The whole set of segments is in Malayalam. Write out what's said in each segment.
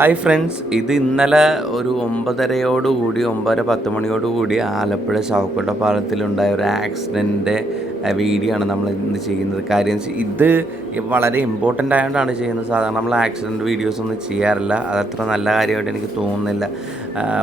ഹായ് ഫ്രണ്ട്സ് ഇത് ഇന്നലെ ഒരു ഒമ്പതരയോടുകൂടി ഒമ്പതര പത്ത് മണിയോടുകൂടി ആലപ്പുഴ ചാവക്കോട്ട പാലത്തിലുണ്ടായ ഒരു ആക്സിഡന്റിന്റെ വീഡിയോ ആണ് നമ്മൾ ഇന്ന് ചെയ്യുന്നത്. കാര്യം ഇത് വളരെ ഇമ്പോർട്ടന്റ് ആയതുകൊണ്ടാണ് ചെയ്യുന്നത്. സാധാരണ നമ്മൾ ആക്സിഡന്റ് വീഡിയോസ് ഒന്നും ചെയ്യാറില്ല. അതത്ര നല്ല കാര്യമായിട്ട് എനിക്ക് തോന്നുന്നില്ല.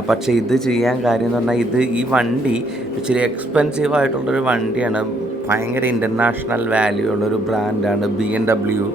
പക്ഷേ ഇത് ചെയ്യാൻ കാര്യം എന്ന് പറഞ്ഞാൽ ഇത് ഈ വണ്ടി ഇച്ചിരി എക്സ്പെൻസീവ് ആയിട്ടുള്ളൊരു വണ്ടിയാണ്. ഭയങ്കര ഇന്റർനാഷണൽ വാല്യൂ ഉള്ളൊരു ബ്രാൻഡാണ് ബി എം ഡബ്ല്യു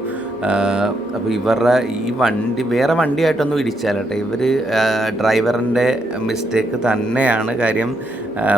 അപ്പോൾ ഇവരുടെ ഈ വണ്ടി വേറെ വണ്ടിയായിട്ടൊന്നും ഇടിച്ചാലട്ടെ. ഇവർ ഡ്രൈവറിന്റെ മിസ്റ്റേക്ക് തന്നെയാണ് കാര്യം.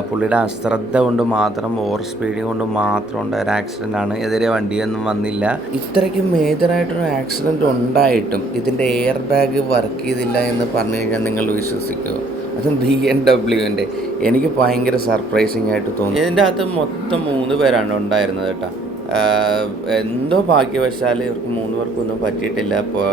പുള്ളിയുടെ അശ്രദ്ധ കൊണ്ട് മാത്രം ഓവർ സ്പീഡ് കൊണ്ട് മാത്രം ഉണ്ടായ ഒരു ആക്സിഡന്റ് ആണ്. എതിരെ വണ്ടിയൊന്നും വന്നില്ല. ഇത്രയ്ക്ക് മേജറായിട്ടൊരു ആക്സിഡന്റ് ഉണ്ടായിട്ടും ഇതിന്റെ എയർ ബാഗ് വർക്ക് ചെയ്തില്ല എന്ന് പറഞ്ഞു കഴിഞ്ഞാൽ നിങ്ങൾ വിശ്വസിക്കുമോ അതും ബി എം ഡബ്ല്യുവിന്റെ എനിക്ക് ഭയങ്കര സർപ്രൈസിങ് ആയിട്ട് തോന്നി. ഇതിന്റെ അകത്ത് മൊത്തം മൂന്ന് പേരാണ് ഉണ്ടായിരുന്നത് കേട്ടോ. എന്തോ ഭാഗ്യവശാൽ ഇവർക്ക് മൂന്ന് പേർക്കൊന്നും പറ്റിയിട്ടില്ല. ഇപ്പോൾ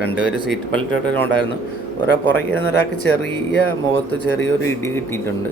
രണ്ടുപേര് സീറ്റ് ബെൽറ്റ് ഉണ്ടായിരുന്നു. ഒരാ പുറകിരുന്ന ഒരാൾക്ക് ചെറിയ മുഖത്ത് ചെറിയൊരു ഇടി കിട്ടിയിട്ടുണ്ട്.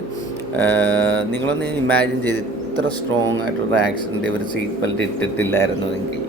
നിങ്ങളൊന്ന് ഇമാജിൻ ചെയ്ത് ഇത്ര സ്ട്രോങ് ആയിട്ടുള്ള ആക്സിഡന്റ് ഇവർ സീറ്റ് ബെൽറ്റ് ഇട്ടിട്ടില്ലായിരുന്നു എങ്കിൽ.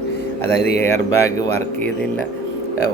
അതായത് എയർ ബാഗ് വർക്ക് ചെയ്തില്ല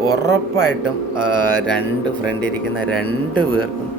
ഉറപ്പായിട്ടും രണ്ട് ഫ്രണ്ടിരിക്കുന്ന രണ്ട് പേർക്കും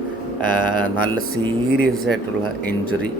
നല്ല സീരിയസ് ആയിട്ടുള്ള ഇഞ്ചുറി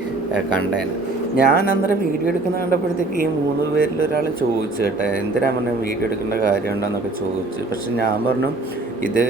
കണ്ടേനെ. ഞാൻ അന്നേരം വീഡിയോ എടുക്കുന്ന കണ്ടപ്പോഴത്തേക്ക് ഈ മൂന്ന് പേരിൽ ഒരാൾ ചോദിച്ചു കേട്ടോ എന്തിനാ പറഞ്ഞ വീഡിയോ എടുക്കേണ്ട കാര്യമുണ്ടെന്നൊക്കെ ചോദിച്ചു. പക്ഷെ ഞാൻ പറഞ്ഞു ഇത്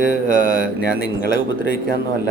ഞാൻ നിങ്ങളെ ഉപദ്രവിക്കാമെന്നല്ല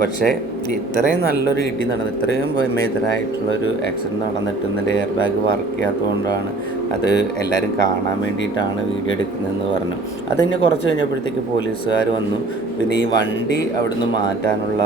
പക്ഷേ ഇത്രയും നല്ലൊരു ഇടി നടന്നു ഇത്രയും മേജറായിട്ടുള്ളൊരു ആക്സിഡന്റ് നടന്നിട്ട് ഇന്നലെ എയർ ബാഗ് വർക്ക് ചെയ്യാത്തതുകൊണ്ടാണ് അത് എല്ലാവരും കാണാൻ വേണ്ടിയിട്ടാണ് വീഡിയോ എടുക്കുന്നതെന്ന് പറഞ്ഞു. അത് കഴിഞ്ഞ് കുറച്ച് കഴിഞ്ഞപ്പോഴത്തേക്ക് പോലീസുകാർ വന്നു. പിന്നെ ഈ വണ്ടി അവിടുന്ന് മാറ്റാനുള്ള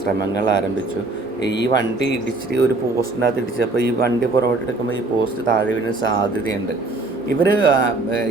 ശ്രമങ്ങൾ ആരംഭിച്ചു. ഈ വണ്ടി ഇടിച്ചിട്ട് ഒരു പോസ്റ്റിന്റെ അകത്ത് അപ്പോൾ ഈ വണ്ടി പുറകോട്ട് എടുക്കുമ്പോൾ ഈ പോസ്റ്റ് താഴെ വീഴാൻ സാധ്യതയുണ്ട്. ഇവർ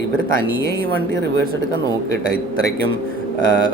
ഇവർ തനിയെ ഈ വണ്ടി റിവേഴ്സ് എടുക്കാൻ നോക്കിയിട്ട. ഇത്രയ്ക്കും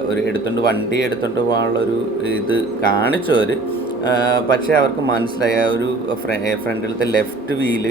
ഒരു എടുത്തുകൊണ്ട് വണ്ടി എടുത്തുകൊണ്ട് പോകാനുള്ളൊരു ഇത് കാണിച്ചവർ പക്ഷേ അവർക്ക് മനസ്സിലായി. ആ ഒരു ഫ്രണ്ടിലത്തെ ലെഫ്റ്റ് വീൽ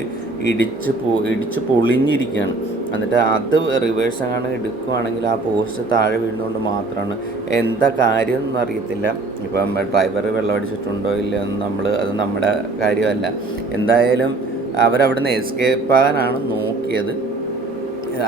ഇടിച്ച് പോ ഇടിച്ച് പൊളിഞ്ഞിരിക്കുകയാണ്. എന്നിട്ട് അത് റിവേഴ്സ് അങ്ങനെ എടുക്കുവാണെങ്കിൽ ആ പോസ്റ്റ് താഴെ വീഴുന്നതുകൊണ്ട് മാത്രമാണ്. എന്താ കാര്യം ഒന്നും അറിയത്തില്ല. ഇപ്പം ഡ്രൈവർ വെള്ളം അടിച്ചിട്ടുണ്ടോ ഇല്ലയോ എന്ന് നമ്മൾ അത് നമ്മുടെ കാര്യമല്ല. എന്തായാലും അവരവിടുന്ന് എസ്കേപ്പ് ആകാനാണ് നോക്കിയത്.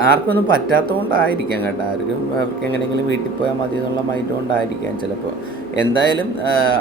ആർക്കൊന്നും പറ്റാത്തതുകൊണ്ടായിരിക്കാം കേട്ടോ. ആർക്കും അവർക്ക് എങ്ങനെയെങ്കിലും വീട്ടിൽ പോയാൽ മതി എന്നുള്ള മൈൻഡ് കൊണ്ടായിരിക്കാം ചിലപ്പോൾ. എന്തായാലും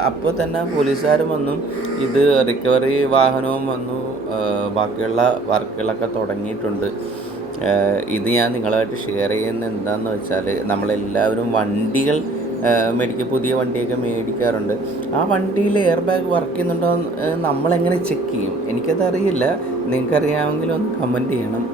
അപ്പോൾ തന്നെ പോലീസുകാരും വന്നു. ഇത് റിക്കവറി വാഹനവും വന്നു. ബാക്കിയുള്ള വർക്കുകളൊക്കെ തുടങ്ങിയിട്ടുണ്ട്. ഇത് ഞാൻ നിങ്ങളായിട്ട് ഷെയർ ചെയ്യുന്നത് എന്താണെന്ന് വെച്ചാൽ നമ്മളെല്ലാവരും വണ്ടികൾ മേടിക്കുക പുതിയ വണ്ടിയൊക്കെ മേടിക്കാറുണ്ട്. ആ വണ്ടിയിൽ എയർ ബാഗ് വർക്ക് ചെയ്യുന്നുണ്ടോ നമ്മളെങ്ങനെ ചെക്ക് ചെയ്യും? എനിക്കതറിയില്ല. നിങ്ങൾക്കറിയാമെങ്കിൽ ഒന്ന് കമന്റ് ചെയ്യണം.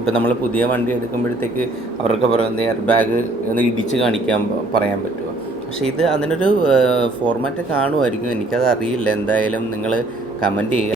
ഇപ്പം നമ്മൾ പുതിയ വണ്ടി എടുക്കുമ്പോഴത്തേക്ക് അവർക്ക് പറയുന്നത് എയർ ബാഗ് ഒന്ന് ഇടിച്ച് കാണിക്കാൻ പറയാൻ പറ്റുമോ? പക്ഷേ ഇത് അതിനൊരു ഫോർമാറ്റ് കാണുമായിരിക്കും. എനിക്കത് അറിയില്ല എന്തായാലും നിങ്ങൾ കമന്റ് ചെയ്യുക.